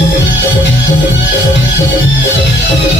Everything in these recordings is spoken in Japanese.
I'm sorry.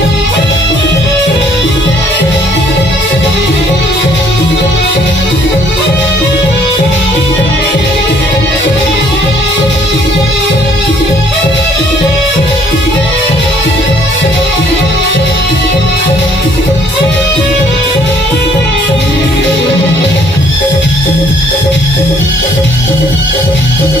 Thank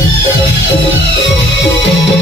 you.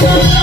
Oh,